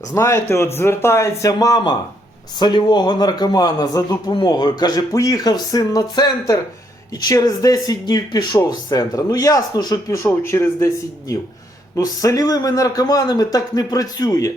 Знаєте, от звертається мама солівого наркомана за допомогою. Каже, поїхав син на центр і через 10 днів пішов з центру. Ну ясно, що пішов через 10 днів. Ну з солівими наркоманами так не працює.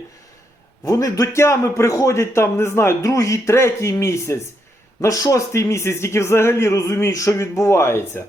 Вони до тями приходять там, не знаю, другий, третій місяць, на шостий місяць, тільки взагалі розуміють, що відбувається.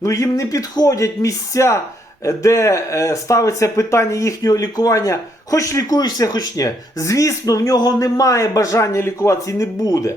Ну їм не підходять місця, де е, ставиться питання їхнього лікування. Хоч лікуєшся, хоч ні. Звісно, в нього немає бажання лікуватися і не буде.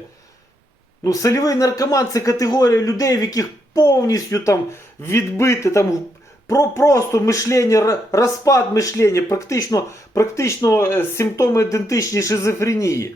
Ну, сольовий наркоман це категорія людей, в яких повністю там відбите там про просто мишлення, розпад мишлення, практично, практично е, симптоми ідентичні шизофренії.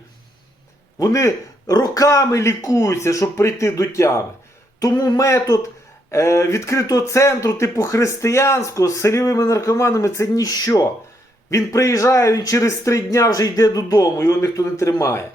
Вони роками лікуються, щоб прийти до тями. Тому метод відкритого центру, типу християнського, з сольовими наркоманами це ніщо. Він приїжджає, він через три дня вже йде додому, його ніхто не тримає.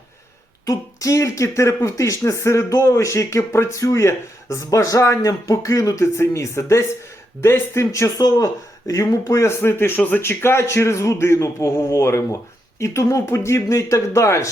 Тут тільки терапевтичне середовище, яке працює з бажанням покинути це місце. Десь, десь тимчасово йому пояснити, що зачекай, через годину поговоримо. І тому подібне і так далі.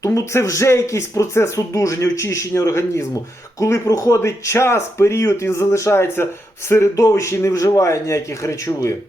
Тому це вже якийсь процес одужання, очищення організму. Коли проходить час, період, він залишається в середовищі і не вживає ніяких речовин.